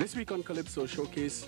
This week on Calypso Showcase,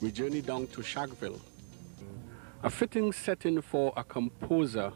we journey down to Shagville, a fitting setting for a composer,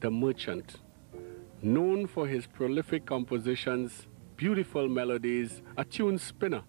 the merchant, known for his prolific compositions, beautiful melodies, a tune spinner.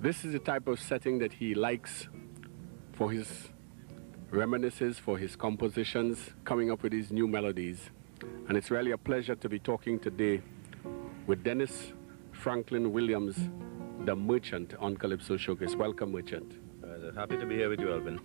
This is the type of setting that he likes for his reminiscences, for his compositions, coming up with his new melodies. And it's really a pleasure to be talking today with Dennis Franklin Williams, the merchant on Calypso Showcase. Welcome, merchant. Uh, happy to be here with you, Alvin.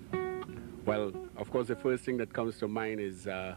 Well, of course, the first thing that comes to mind is uh,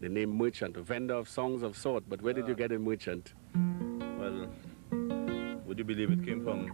the name merchant, a vendor of songs of sort. But where did you Ah. get a merchant? Well, would you believe it came from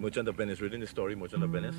Merchant of Venice? Reading the story, Merchant of Venice.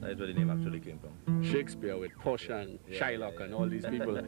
That's where the name actually came from. Shakespeare with Portia and Yeah, Shylock yeah, and all these people.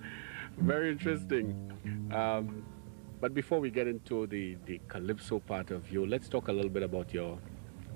Very interesting. Um, but before we get into the, the calypso part of you, let's talk a little bit about your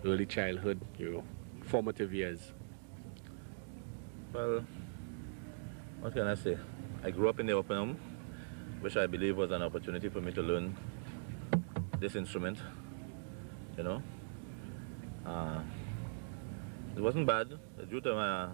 early childhood, your formative years. Well, what can I say? I grew up in the open home, which I believe was an opportunity for me to learn this instrument. You know, uh, it wasn't bad due to my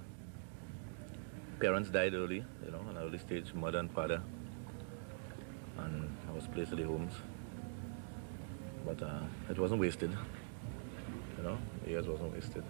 parents died early. You know, an early stage, mother and father, I was placed in the homes. But uh, it wasn't wasted. You know, years wasn't wasted.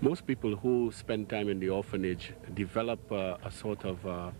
Most people who spend time in the orphanage develop uh, a sort of uh,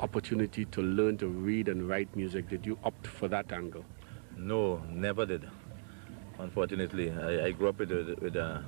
opportunity to learn to read and write music. Did you opt for that angle? No, never did. Unfortunately, I, I grew up with, uh, with uh,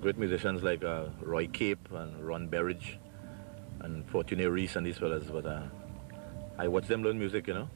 great musicians like uh, Roy Cape and Ron Berridge and Fortuné Reese and these fellas, but uh, I watch them learn music, you know,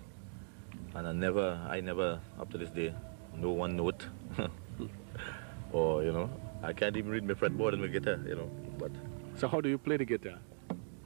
and I never, I never, up to this day, know one note, or you know, I can't even read my fretboard and my guitar, you know, but So how do you play the guitar?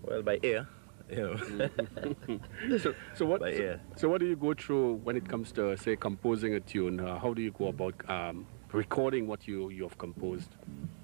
well, by ear, you know, so, so what? by so, ear. so what do you go through when it comes to say composing a tune? Uh, how do you go about um, recording what you you have composed?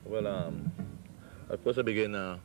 Well, um, at first I begin, uh,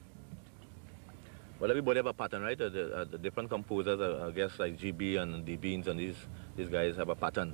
well, everybody have a pattern, right? The, uh, the different composers, uh, I guess, like GB and the Beans and these, these guys have a pattern,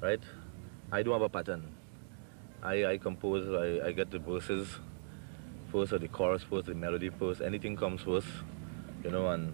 right? I don't have a pattern. I, I compose, I, I get the verses first, or the chorus first, the melody first, anything comes first, you know, and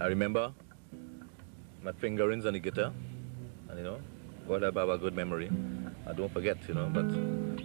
I remember my fingerings on the guitar, and you know, God I have a good memory. I don't forget, you know, but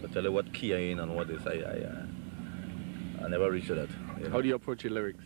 to tell you what key I in and what is, I, I, uh, I never reach that. You. How do you approach your lyrics?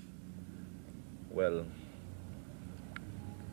Well,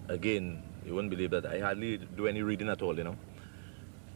again, you wouldn't believe that I hardly do any reading at all, you know.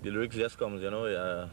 The lyrics just comes, you know. Uh,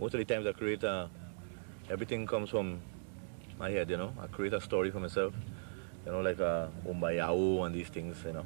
most of the times I create, uh, everything comes from my head, you know. I create a story for myself, you know, like uh, Umbaya and these things, you know.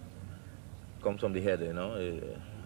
Comes from the head, you know.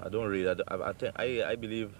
I don't read. I, I, I, I believe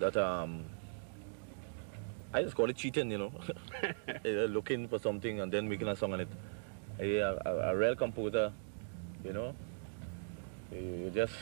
that um, I just call it cheating, you know. Looking for something and then making a song on it. A, a, a real composer, you know, you, you just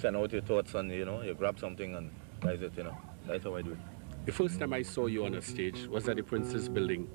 send out your thoughts and, you know, you grab something and that's it, you know. That's how I do it. The first time I saw you on a stage was at the Princess Building,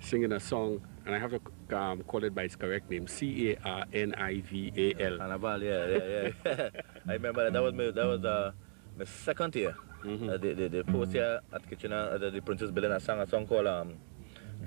singing a song, and I have to um, call it by its correct name: C A R N I V A L. Carnival, yeah, yeah, yeah. I remember that. That was my, that was uh, my second year. Mhm. Uh, the, the, the first year at Kitchener, uh, the, the Princess Building, I sang a song called um,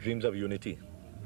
Dreams of Unity.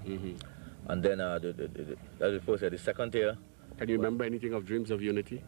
Mhm. And then uh, the, the, the, that the first year. The second year, Can you remember anything of Dreams of Unity?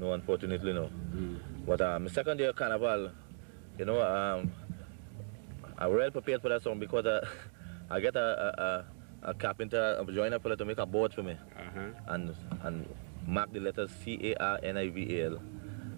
no, unfortunately, no. Mm. But um, second year carnival, you know, um, I was well prepared for that song because uh, I get a, a, a, a carpenter, a joiner fella to make a board for me Uh-huh. and and mark the letters C A R N I V A L.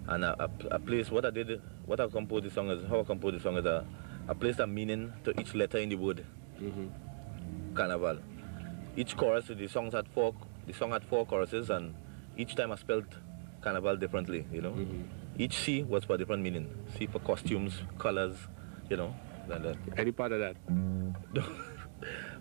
And a, a, a place, what I did, what I composed the song is, how I composed the song is, uh, I placed a meaning to each letter in the word hmm carnival. Each chorus, the songs had four, the song had four choruses, and each time I spelled carnival differently. You know, Mhm. each C was for different meaning. C for costumes, colors, you know. And, uh, Any part of that?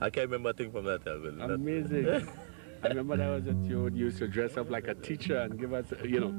I can't remember a thing from that album. That- Amazing. I remember that was a tune you used to dress up like a teacher and give us, you know.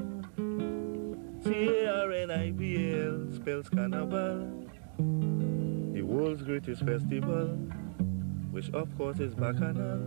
C-A-R-N-I-V-L spells carnival, the world's greatest festival, which of course is bacchanal.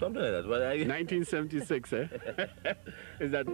Something like that. But I, 1976, eh? Is that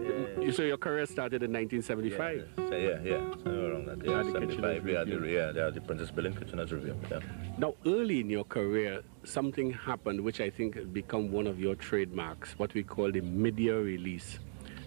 Yeah. so? Your career started in 1975. Yeah, so, yeah, yeah, somewhere around that. Yeah, had the Kitchener's yeah, the, yeah, yeah, the Princess Building Kitchener's Revue. Yeah. Now, early in your career, something happened which I think has become one of your trademarks, what we call the mid-year release.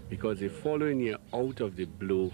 Because the following year, out of the blue,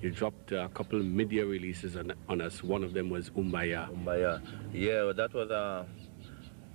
you dropped a couple media releases on, on us. One of them was Umbaya. Umbaya. yeah, well, that was a.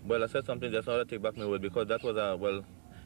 Well, I said something just now to take back my word because that was a well,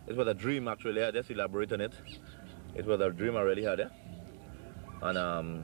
it was a dream actually. I just elaborate on it. It was a dream I really had, yeah. And um,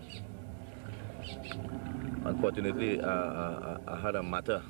unfortunately, uh, I, I I had a matter.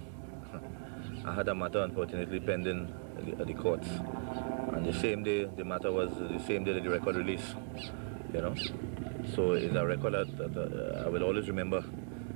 I had a matter, unfortunately, pending at the, at the courts. And the same day, the matter was the same day that the record release. You know, so it's a record that, that uh, I will always remember.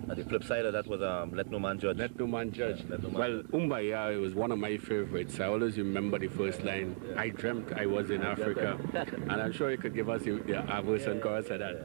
And the flip side of that was um, Let No Man Judge. Let no man judge. Let no man well, Umbaya it was one of my favorites. I always remember the first line. I dreamt I was in Africa. and I'm sure you could give us the, the our verse and chorus of that.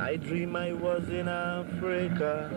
I dream I was in Africa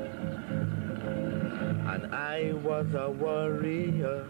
and I was a warrior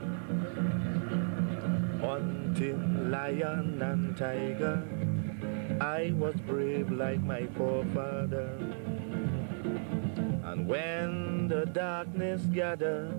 hunting lion and tiger. I was brave like my forefather. And when the darkness gathered,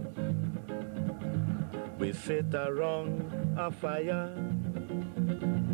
we sit around a fire,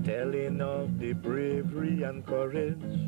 telling of the bravery and courage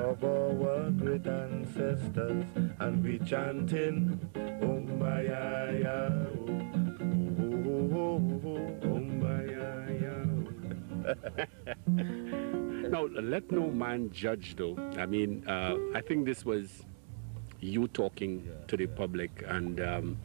of our great ancestors, and we chanting oh, Umbayaya. Now, let no man judge, though. I mean, uh, I think this was you talking to the public, and um,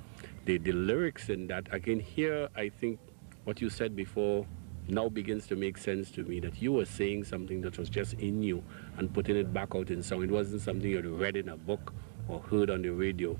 the, the lyrics in that, again, here, I think what you said before now begins to make sense to me that you were saying something that was just in you and putting it back out in song. It wasn't something you had read in a book or heard on the radio.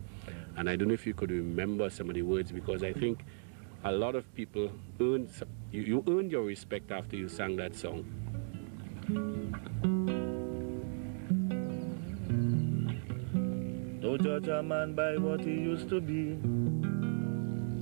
And I don't know if you could remember some of the words because I think a lot of people earned, you, you earned your respect after you sang that song. Don't judge a man by what he used to be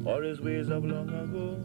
or his ways of long ago.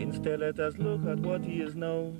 Instead, let us look at what he is now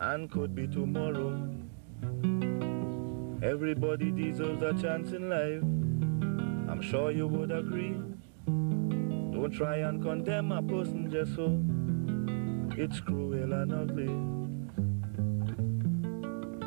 and could be tomorrow. Everybody deserves a chance in life. I'm sure you would agree. Don't try and condemn a person just so. It's cruel and ugly.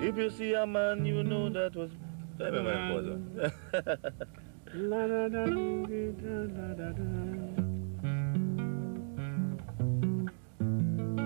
If you see a man you know that was. Let me mind pause.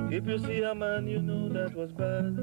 If you see a man you know that was bad,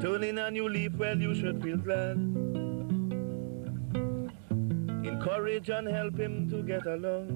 turning a new leaf, well, you should feel glad. Encourage and help him to get along.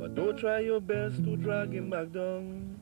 But don't try your best to drag him back down.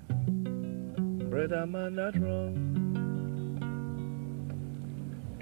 Brother man, not wrong.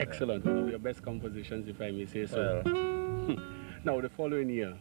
Excellent. One of your best compositions, if I may say so. Well, Now, the following year,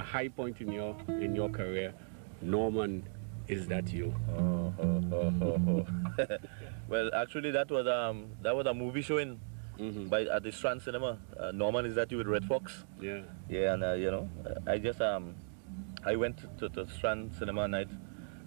a high point in your in your career, Norman, is that you? oh, oh, oh, well, actually, that was um that was a movie showing Mm-hmm. by at the Strand Cinema. Uh, Norman is that you with Redd Foxx? Yeah. Yeah, and uh, you know, I just um, I went to, to Strand Cinema night,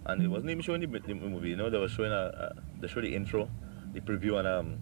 and it wasn't even showing the, the movie. You know, they were showing a, uh, they showed the intro, the preview, and um,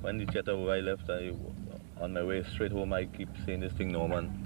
when the theater where I left, I on my way straight home, I keep saying this thing, Norman,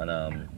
and um,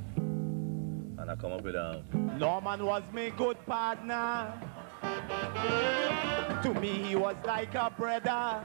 and I come up with um, Norman was my good partner. To me, he was like a brother.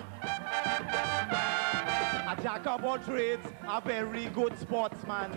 A jack of all trades, a very good sportsman.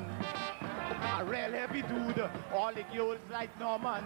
A real heavy dude, all the girls like Norman.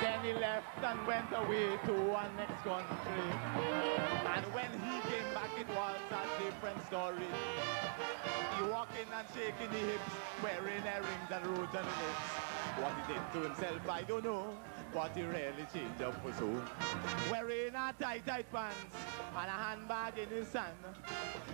Then he left and went away to a next country. And when he came back, it was a different story. And shaking the hips, wearing earrings and roots on the lips. What he did to himself, I don't know. But he really changed up for so. Wearing a tight, tight pants and a handbag in his hand.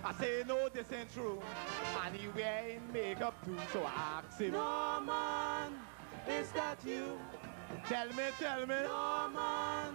I say no, this ain't true. And he wearing makeup too, so I ask him. Norman, is that you? Tell me, tell me. Norman,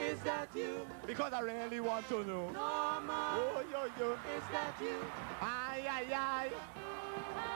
is that you? Because I really want to know. Norman. Oh, yo, yo. Is that you? Ay, ay, ay.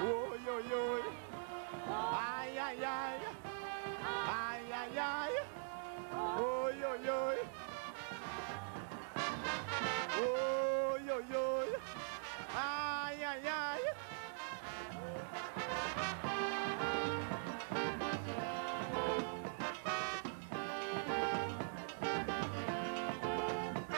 Oh, yo, yo. Ay, ay, ay. Ay. Oh, yo, yo. Oh, yo, yo. Ay, ay, ay.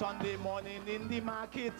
Sunday morning in the market.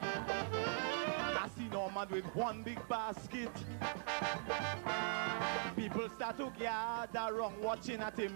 I see Norman with one big basket. People start to gather around watching at him.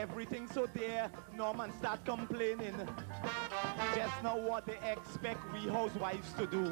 Everything so dear, Norman start complaining. Just know what they expect we housewives to do.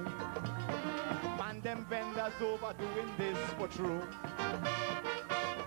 Man, them vendors overdoing this for true.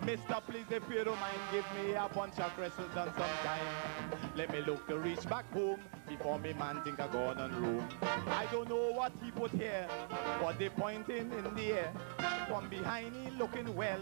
Mister, please, if you don't mind, give me a bunch of crystals and some time. Let me look to reach back home before me man think I gone on room. I don't know what he put here, but they pointing in the air. From behind he looking well.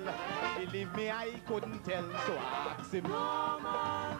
Believe me, I couldn't tell, so I asked him. Norman,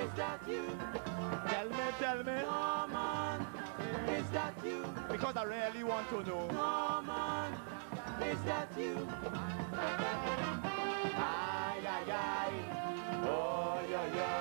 is that you? Tell me, tell me, Norman, is that you? because I really want to know. Norman, is that you? Ay, ay, ay. Oh, yo, yo.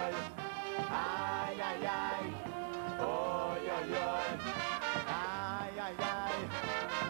Ay, ay, ay. Oh, yo, yo. Ay, ay, ay.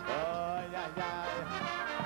Oh, yeah, yeah.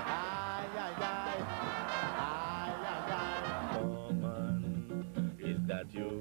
Ay, ay, ay. Ay, ay, ay. Norman, is that you?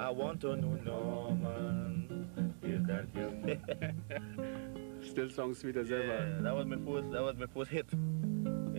I want to know, Norman, is that you? Still sounds sweet as yeah, ever. that was my first. That was my first hit.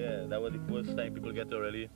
Yeah, that was the first time people get to really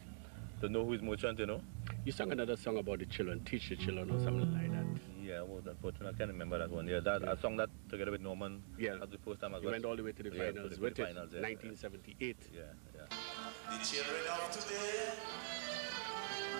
to know who is merchant, you know. You sang another song about the children, teach the children or something like that. Yeah, well, unfortunately, I can't remember that one. Yeah, that I sung that together with Norman. Yeah. that's the first time I You went all the way to the Yeah, to finals the- with the it, yeah, 1978. Yeah, yeah. The children of today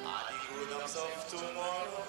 are the grown-ups of tomorrow.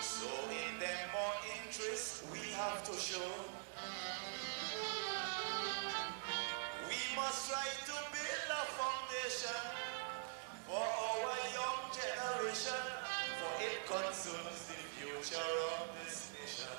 So in them more interest we have to show. We must try to build a foundation for our young generation, for it concerns the future of this nation.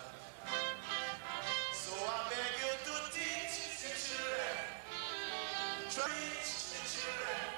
So I beg you to teach the children Teach the children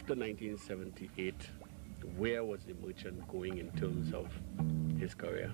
After 1978, where was the merchant going in terms of his career?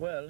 Well,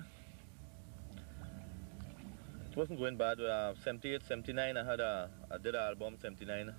it wasn't going bad. Uh, 78, 79, I had a, I did an album, 79.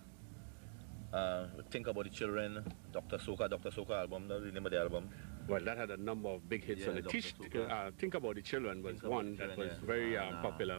Uh, Think About the Children, Dr. Soca, Dr. Soca album, that's the name of the album. Well, that had a number of big hits Yeah, on it. Teach, uh, Think About the Children was Think one the that Children, was yeah. very uh, uh, popular.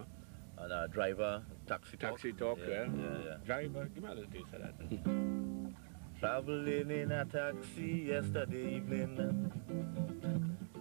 And uh, Driver, Taxi Talk. Taxi Talk, yeah. yeah, yeah. Driver, give me a little taste of that. Traveling in a taxi yesterday evening,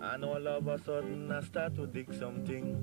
and all of a sudden I start to dig something.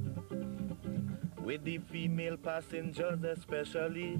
With the female passengers especially,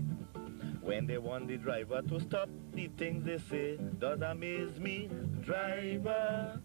when they want the driver to stop, the things they say does amaze me. Driver,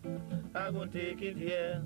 I gonna take it here.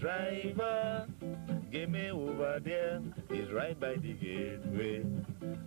Driver, get me over there. It's right by the gateway.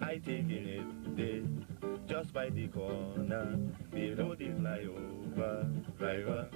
I taking it there just by the corner, below the flyover, driver.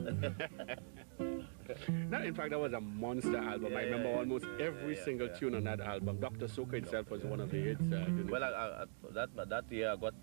That, in fact, that was a monster album. I remember yeah, almost yeah, every yeah, single yeah. tune on that album. Dr. Soca itself was one of the hits. Uh, well, I, I, that that year I got,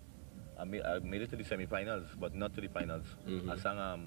I made, I made it to the semi-finals, but not to the finals. Mhm. I sang um,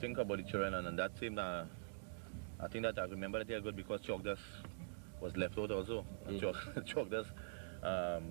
Think About the Children, and, and that same, uh, I think that I remember that year good because Chalkdust was left out also. Mhm. Chog, Chalkdust, um,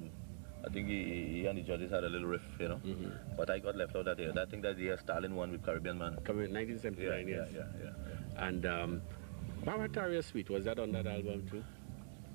I think he, he and the judges had a little riff, you know. Mhm. But I got left out that year. I think that year Stalin won with Caribbean Man. In 1979, yeah, yes. yeah, yeah, yeah. And um, Barataria Suite, was that on that album too?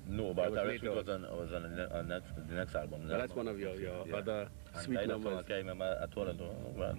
No, but That was Sweet was on, was on the, on next, the next album. So that's one of your, your Yeah. other And sweet numbers. I remember at all. I don't. Well,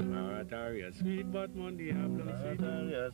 no. Barataria, sweet but Mon Diablo,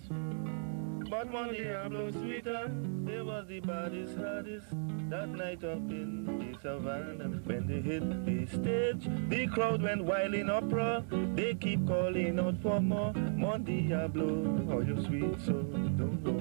sweet. But Mon Diablo sweeter, there was the baddest, hardest that night up in the savannah. When they hit the stage, the crowd went wild in uproar. They keep calling out for more. Mon Diablo, oh you sweet so don't go.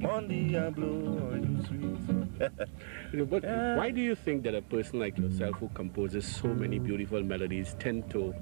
Mon Diablo, oh you sweet so. But why do you think that a person like yourself who composes so many beautiful melodies tend to,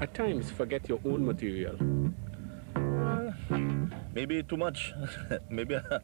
at times, forget your own material? Well, maybe too much. maybe I,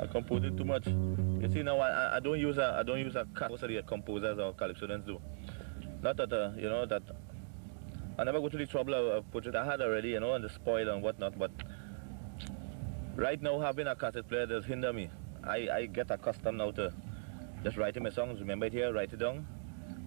I composed it too much. You see now I, I- don't use a I don't use a cat most of the composers or calypsonians do. Not that uh, you know that I never go to the trouble of, it. I had already you know and the spoil and whatnot, but right now having a cassette player does hinder me. I, I get accustomed now to just writing my songs, remember it here, write it down,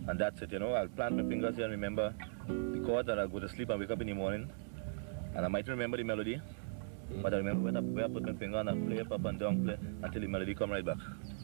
and that's it. You know I'll plant my fingers here and remember the chords, and I'll go to sleep and wake up in the morning, and I might remember the melody. But I remember when I, where I put my finger on and I play up, up and down, play until the melody come right back.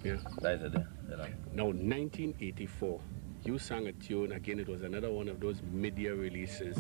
Yeah. That's it there, you know. Now, 1984, you sang a tune. Again, it was another one of those mid-year releases.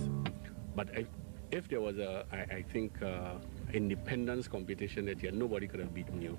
But if, if there was a, I, I think, uh, independence competition that year, nobody could have beaten you.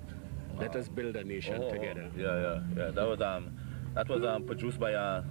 Let us build a nation Oh, together. Yeah, yeah, yeah. That was um, that was um produced by uh,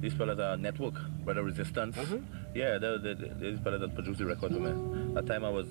these fellas uh, Network, Brother Resistance. Uh-huh. Yeah, they, they, these fellas that produced the record for me. That time I was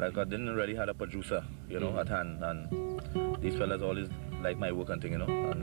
like I didn't really had a producer, you know, Mm. at hand, and these fellas always like my work and thing, you know, and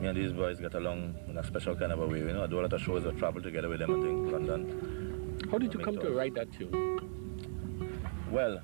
me and these boys get along in a special kind of a way, you know. I do a lot of shows, I travel together with them and things, London. How did you come to write that tune? Well,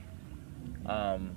um,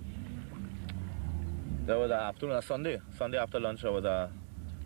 there was a afternoon, a Sunday, Sunday after lunch, I was uh,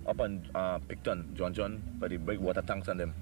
up on uh, Picton, John John, the big water tanks and them,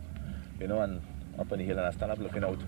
you know, and up on the hill, and I stand up looking out,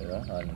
you know, and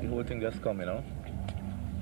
the whole thing just come, you know,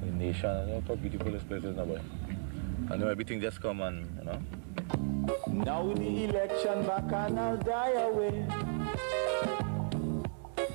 the nation, you know, how beautiful this place is now, boy. I know everything just come and, you know, Now the election bacchanal die away.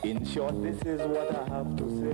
In short, this is what I have to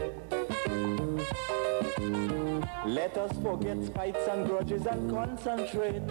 say. Let us forget fights and grudges and concentrate.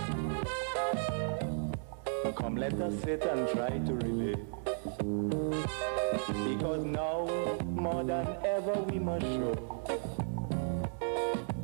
Come, let us sit and try to relate. Because now, more than ever, we must show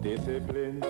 discipline,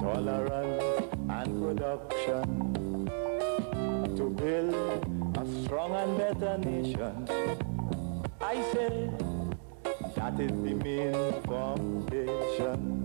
tolerance, and production to build a strong and better nation. I say that is the main foundation.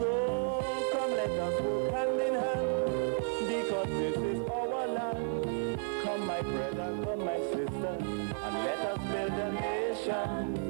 So come let us work hand in hand because this is our land. Come my brother, come my sister, and let us build a nation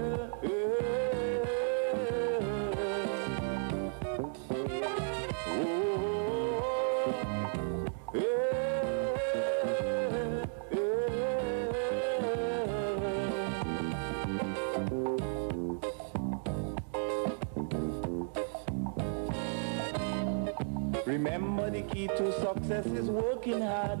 success is working hard.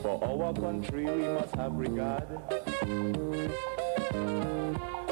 For our country we must have regard.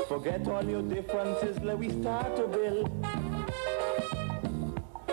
Forget all your differences, let we start to build.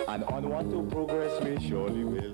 And onward to progress we surely will.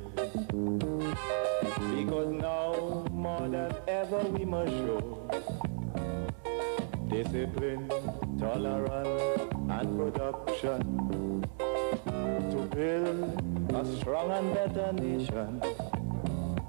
A strong and better nation.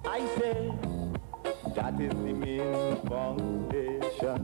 I say that is the main foundation.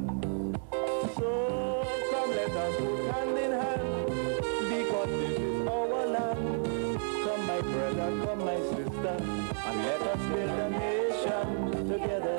So come let us work hand in hand because this is our land. Come my brother, come my sister, and let us build a nation together.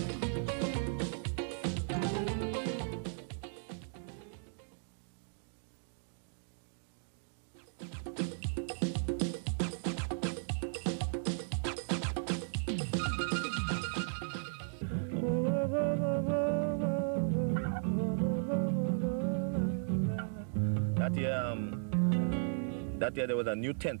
That year there was a new tent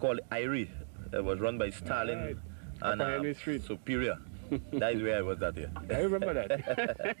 called Irie. It was run by Stalin Right. and uh. Superior. that is where I was that year. I remember that.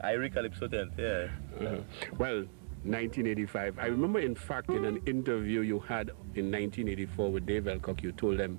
Irie Calypso tent, yeah. Uh-huh. Well, 1985. I remember, in fact, in an interview you had in 1984 with Dave Elcock, you told them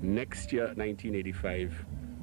next year, 1985,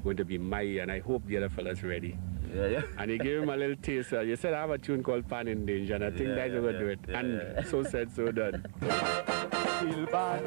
going to be my year, and I hope the other fellas ready. Yeah, yeah. And he gave him a little taster. You said I have a tune called Pan in Danger, and I think Yeah, that's yeah, going to yeah, do it. yeah, and yeah. so said, so done. steel band.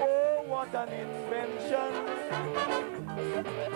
Oh, what an invention.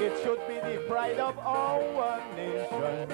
It should be the pride of our nation.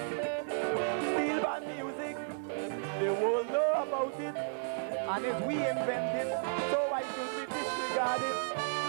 Steel band music, the world know about it. And it's we invent it, so why should we disregard it?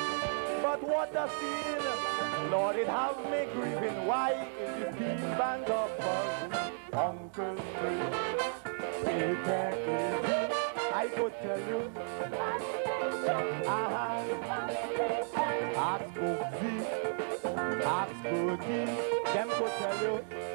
But what a steel, Lord, it have me grieving. Why is the steel band of? Uncle Chris, take care. I could tell you. Uh-huh. Ask Boogsie, ask Boogie, them could tell you.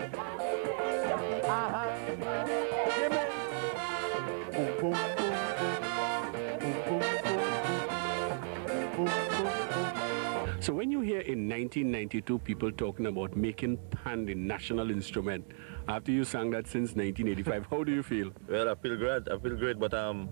So when you hear in 1992 people talking about making pan the national instrument, after you sang that since 1985, how do you feel? Well, I feel great. I feel great, but um,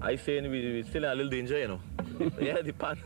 I say we we still in a little danger, you know. yeah, the pan,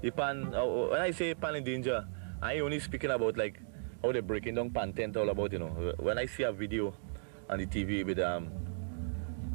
the pan. Uh, when I say pan in danger, I only speaking about like how they breaking down pan tent all about, you know. When I see a video on the TV with um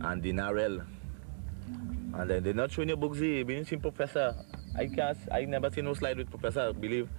Andy Narell, and then they're not showing you Boogsie, being seen Professor. I can't. I never seen no slide with Professor. I believe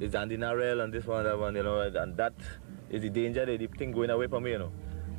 it's Andy Narell and this one, that one, you know, and that is the danger, the, thing going away from me, you know.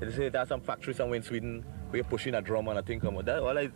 They say there's some factory somewhere in Sweden where you're pushing a drum and a thing come out. That all I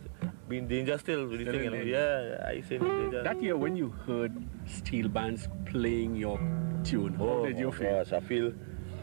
be in danger still with the thing, you know. Yeah, I say danger. That year when you heard steel bands playing your tune, how oh did you oh, feel? Gosh, I feel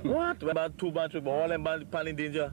what? About two bands all them bands pan in danger.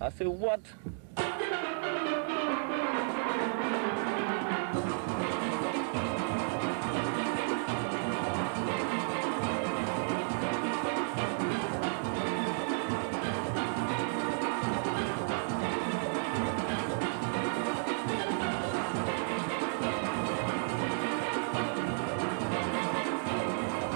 I say what?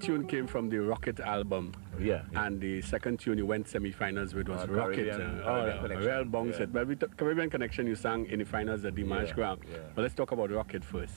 That tune came from the Rocket album. Yeah. And the second tune you went semi-finals with was Uh, Rocket. Caribbean- uh, oh, Connection. Real bounce Yeah. But with Caribbean Connection, you sang in the finals at Dimanche Yeah, Ground. yeah. But let's talk about Rocket first.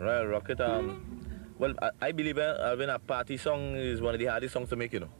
Right, Rocket. Um, well, I, I believe uh, Alvin, a party song is one of the hardest songs to make, you know.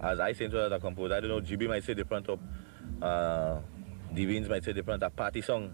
As I say to a composer, I don't know, GB might say different of, uh, Divines might say different, a party song.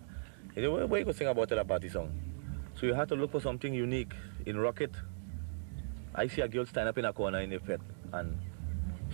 You know, where, where you could sing about it, a party song? So you have to look for something unique. In Rocket, I see a girl stand up in a corner in the pit, and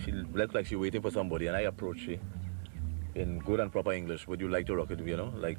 she looked like she's waiting for somebody, and I approach her in good and proper English. Would you like to rock it, you know? Like,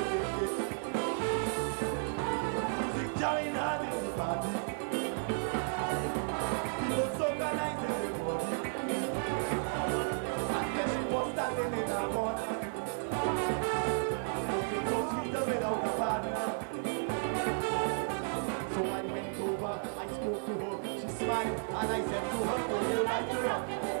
and I said to her, would you like to rock it with?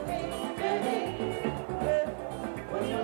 Would you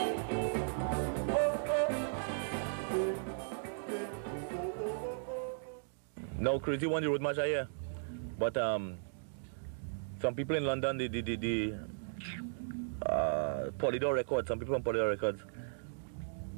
you. Oh, oh. No, Crazy won the road match I hear. But um, some people in London, the the the, the uh, Polydor Records, some people from Polydor Records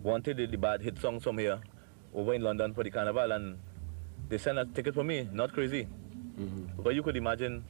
wanted the, the bad hit songs from here over in London for the carnival, and they sent a ticket for me. Not crazy, because you could imagine,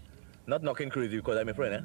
not knocking crazy because I'm a friend, eh?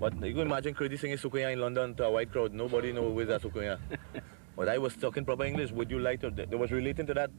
But you can imagine crazy singing Sukuya in London to a white crowd. Nobody knows where's that Sukuya. but I was talking proper English. Would you like to? They was relating to that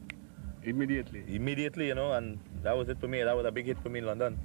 Immediately. immediately, you know, and that was it for me. That was a big hit for me in London.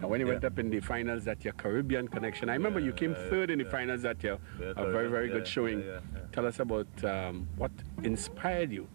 Now, when you went up in the finals at your Caribbean Connection, I remember you came yeah, third in the yeah. finals that year. Yeah, a very, very good showing. yeah, yeah. Tell us about um, what inspired you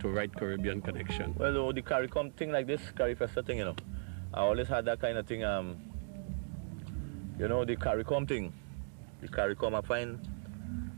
to write Caribbean Connection. Well, oh, the CARICOM thing like this, CARIFESTA thing, you know, I always had that kind of thing. Um, you know, the CARICOM thing, the CARICOM, I find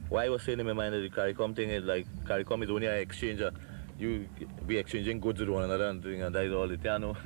why I was saying in my mind that the CARICOM thing is like CARICOM is only an exchanger. You be exchanging goods with one another and thing, and that is all it. You know,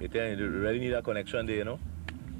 it you really need a connection there, you know,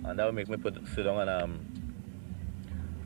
and that would make me put sit down and um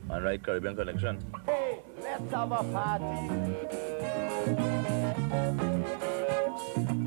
and write Caribbean Connection. Hey, let's have a party.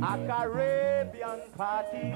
A Caribbean party.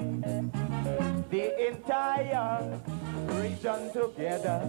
The entire region together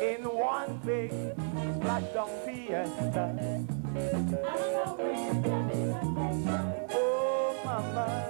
in one big splashdown fiesta. Oh, mama.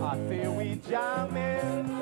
I say we jamming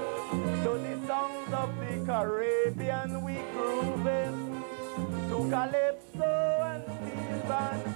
to the songs of the Caribbean. We grooving to calypso and steel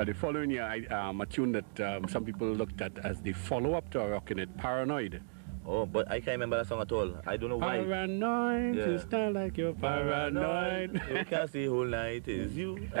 But the following year, I, um, a tune that um, some people looked at as the follow-up to Rockin' It, Paranoid. Oh, but I can't remember that song at all. I don't know why. Paranoid, Yeah. you sound like you're paranoid. you can't see whole night is you.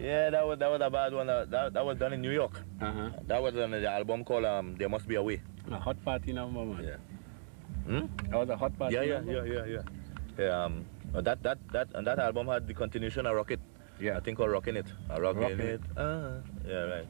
yeah, that was that was a bad one. That, that was done in New York. uh-huh. That was on the album called um, There Must Be a Way. A hot party number, man. Yeah. Hmm? That was a hot party Yeah, yeah, number? yeah, yeah, yeah. Yeah, um, that that that and that album had the continuation of Rocket. Yeah. I think called Rockin' It. Uh, Rockin' Rockin' It. Ah, yeah, right.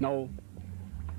Now,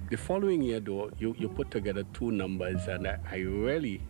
the following year, though, you, you put together two numbers, and I, I really,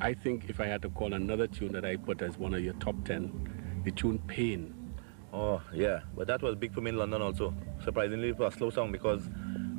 I think if I had to call another tune that I put as one of your top 10, the tune Pain. Oh, yeah. But that was big for me in London also. Surprisingly for a slow song because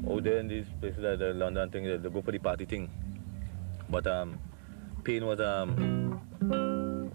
out there in these places, like the London thing, they, they go for the party thing. But um, Pain was um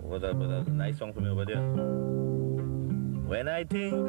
was a, was nice song for me over there. When I think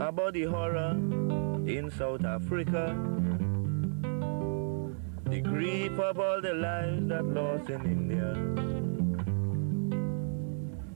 about the horror in South Africa, the grief of all the lives that lost in India,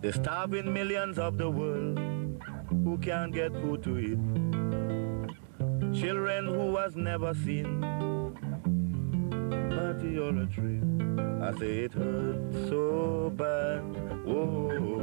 the starving millions of the world who can't get food to eat. Children who has never seen party or a tree. I say it hurts so bad. Oh,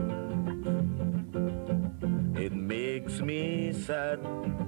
it makes me sad.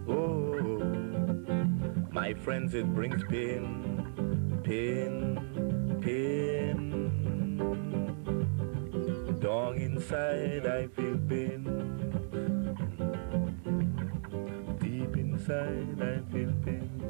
Oh, my friends, it brings pain, pain, pain. Down inside, I feel pain. Deep inside, I feel pain.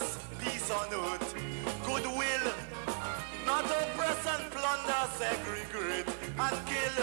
Us, peace on earth, goodwill, not oppress and plunder, segregate and kill.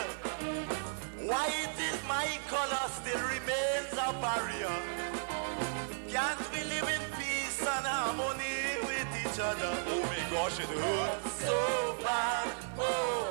Why it is my color still remains a barrier? Can't we live in peace and harmony with each other? Oh my gosh, it hurts so bad. Oh,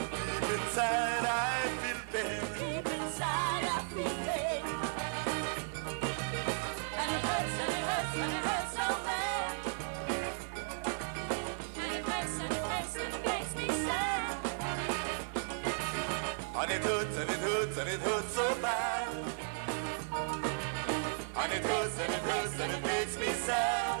And it hurts and it hurts and it makes me sad.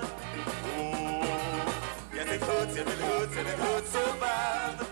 Oh, yes it hurts, yes it hurts and it hurts so bad.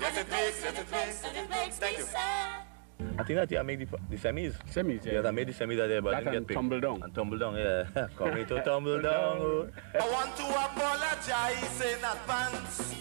Yes it makes, yes it makes, And it makes Thank me you. sad. I think that year I made the, the semis. Semis, yeah. Yes, I made the semis that year, but I That didn't and get picked. tumble down. And tumble down, yeah. Coming to tumble down. oh. I want to apologize in advance.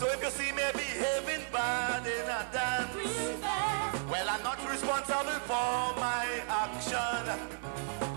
So if you see me behaving bad in a dance, well, I'm not responsible for my action.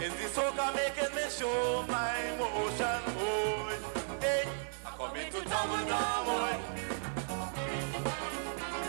Is the soca making me show my emotion? Oh, hey, I'm coming to tumble down, boy.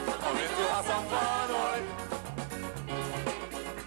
I'm coming to have some fun, boy.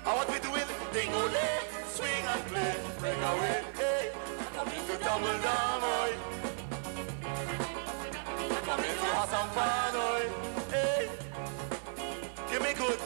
And what we doing? Ding-o-lay, swing and play, bring away, hey. I'm coming to tumble down, boy. I'm coming to have some fun, boy. Hey, me good.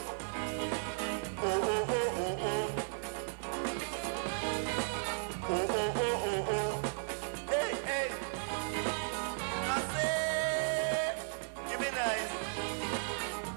Oh, oh, oh, oh, oh. Oh, oh, oh, oh, oh. Hey, hey. I say, give me nice.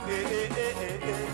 Hey, hey, hey, hey, hey.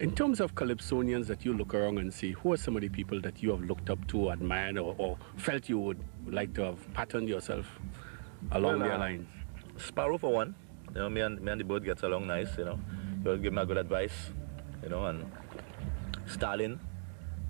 In terms of Calypsonians that you look around and see, who are some of the people that you have looked up to, admired, or, or felt you would like to have patterned yourself along Well, their uh, lines? Sparrow for one. You know, me and me and the bird gets along nice. You know, he will give me a good advice. You know, and Stalin,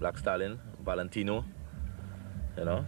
Black Stalin, Valentino. You know,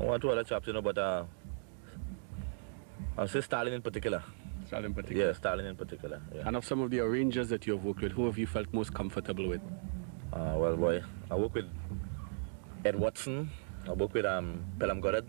I want two other chaps. You know, but uh, I'll say Stalin in particular. Stalin in particular. Yeah, Stalin in particular. Yeah. And of some of the arrangers that you have worked with, who have you felt most comfortable with? Uh, well, boy, I work with Ed Watson. I work with um, Pelham Goddard.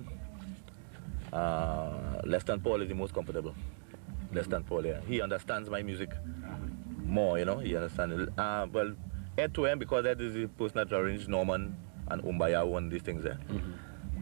Uh, Leston Paul is the most comfortable. Leston Paul, yeah. He understands my music more, you know. He understands it. Uh, well, Ed to him because Ed is the person that arranged Norman and Umbaya and these things there.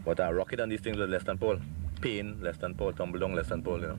But uh, Rock It and these things with Leston Paul. Pain, Leston Paul, Tumble Down, Leston Paul, you know.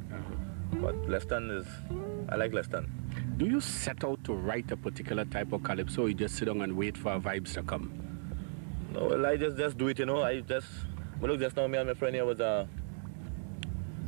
But Leston is, I like Leston. Do you set out to write a particular type of calypso, or you just sit down and wait for vibes to come? No, well, I just just do it, you know. I just, well, look, just now, me and my friend here was, uh,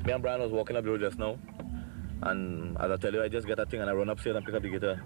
me and Brian was walking up the road just now, and as I tell you, I just get a thing and I run upstairs and pick up the guitar,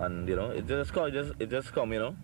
and you know, it just come, it just, it just come, you know.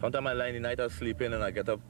Sometimes I lie in the night, I'm sleeping, and I get up,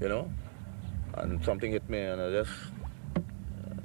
you know, and something hit me, and I just,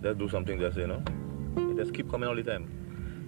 just do something, just you know, it just keep coming all the time.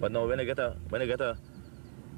But now when I get a, when I get a,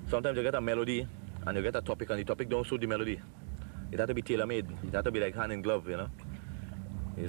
sometimes you get a melody, and you get a topic, and the topic don't suit the melody. It had to be tailor made. It had to be like hand in glove, you know.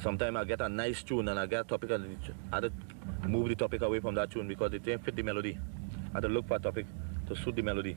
Sometimes I get a nice tune and I get a topic and I had to move the topic away from that tune because it didn't fit the melody. I had to look for a topic to suit the melody,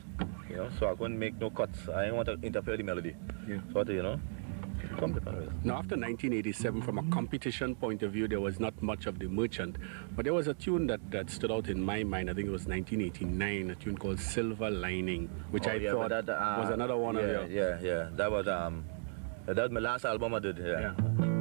you know. So I couldn't make no cuts. I didn't want to interfere with the melody. Yeah. So you know, come different ways. Now, after 1987, from a competition point of view, there was not much of the merchant, but there was a tune that, that stood out in my mind. I think it was 1989, a tune called Silver Lining, which Oh, I yeah, thought that, uh, was another one yeah, of your. Yeah, yeah. That was um, that was my last album I did. Yeah. Yeah.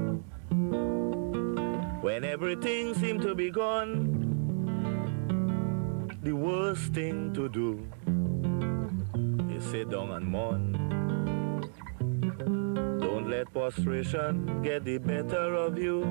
When everything seemed to be gone, the worst thing to do is sit down and mourn. Don't let frustration get the better of you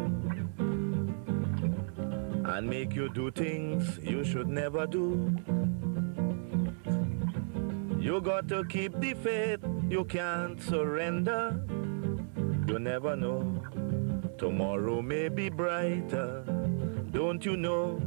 and make you do things you should never do. You got to keep the faith, you can't surrender. You never know, tomorrow may be brighter. Don't you know,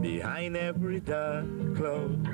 behind every dark cloud,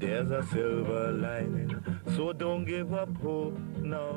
there's a silver lining. So don't give up hope now.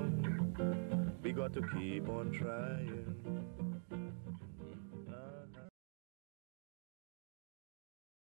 We got to keep on trying.